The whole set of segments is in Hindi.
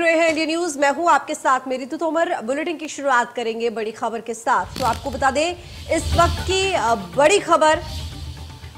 रहे हैं इंडिया न्यूज़। मैं हूँ आपके साथ मेरी तो तोमर। बुलेटिन की शुरुआत करेंगे बड़ी खबर के साथ। तो आपको बता दें, इस वक्त की बड़ी खबर,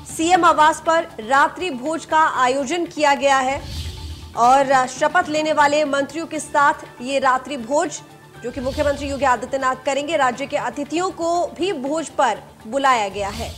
सीएम आवास पर रात्रि भोज का आयोजन किया गया है और शपथ लेने वाले मंत्रियों के साथ ये रात्रि भोज, जो कि मुख्यमंत्री योगी आदित्यनाथ करेंगे, राज्य के अतिथियों को भी भोज पर बुलाया गया है।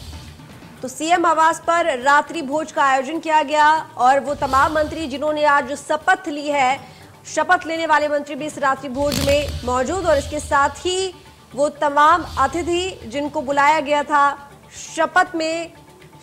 तो सीएम आवास पर रात्रि भोज का आयोजन किया गया और वो तमाम मंत्री जिन्होंने आज शपथ ली है शपथ लेने वाले मंत्री भी इस रात्रि भोज में मौजूद और इसके साथ ही वो तमाम अतिथि जिनको बुलाया गया था शपथ में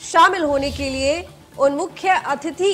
शामिल होने के लिए उन मुख्य अतिथि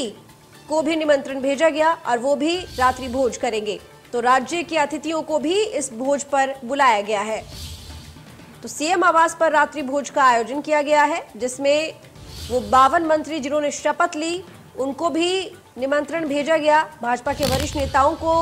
को भी निमंत्रण भेजा गया और वो भी रात्रि भोज करेंगे। तो राज्य के अतिथियों को भी इस भोज पर बुलाया गया है। तो सीएम आवास पर रात्रि भोज का आयोजन किया गया है, जिसमें वो बावन मंत्री जिन्होंने शपथ ली उनको भी निमंत्रण भेजा गया। भाजपा के वरिष्ठ नेताओं को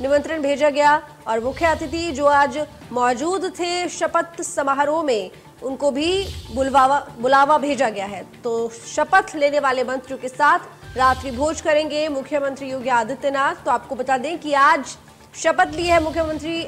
निमंत्रण भेजा गया और मुख्य अतिथि जो आज मौजूद थे शपथ समारोह में, उनको भी बुलवावा, बुलावा भेजा गया है। तो शपथ लेने वाले मंत्रियों के साथ रात्रि भोज करेंगे मुख्यमंत्री योगी आदित्यनाथ। तो आपको बता दें कि आज शपथ ली है मुख्यमंत्री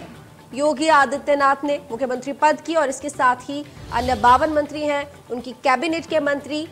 योगी आदित्यनाथ ने। मुख्यमंत्री पद की और इसके साथ ही अन्य बावन मंत्री हैं। उनकी कैबिनेट के मंत्री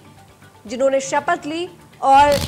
जिन्होंने शपथ ली और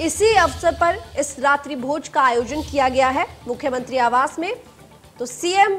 इसी अवसर पर इस रात्रि भोज का आयोजन किया गया है मुख्यमंत्री आवास में। तो सीएम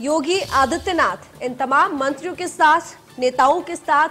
योगी आदित्यनाथ इन तमाम मंत्रियों के साथ, नेताओं के साथ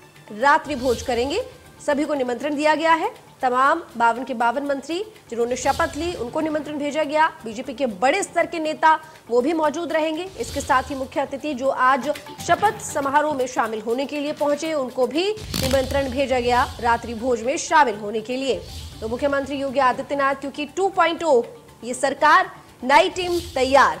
रात्रि भोज करेंगे। सभी को निमंत्रण दिया गया है। तमाम बावन के बावन मंत्री, जिन्होंने शपथ ली, उनको निमंत्रण भेजा गया। बीजेपी के बड़े स्तर के नेता, वो भी मौजूद रहेंगे। इसके साथ ही मुख्य अतिथि जो आज शपथ समारोह में शामिल होने के लिए पहुँचे, उनको भी निमंत्रण भेजा गया रात्रि भोज में शामिल होने के लिए। तो मुख्यमंत्री योगी आदित्यनाथ, क्योंकि 2.0 ये सरकार, नई टीम तैयार।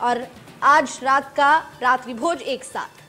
और आज रात का रात्रि भोज एक साथ।